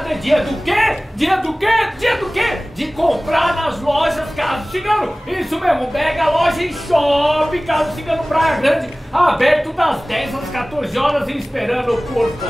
virada é dia do quê? Dia do quê? Dia do quê? De comprar nas lojas Caso Cigano. Isso mesmo, pega a loja e shopping Caso Cigano Praia Grande, aberto das 10 às 14 horas e esperando o você.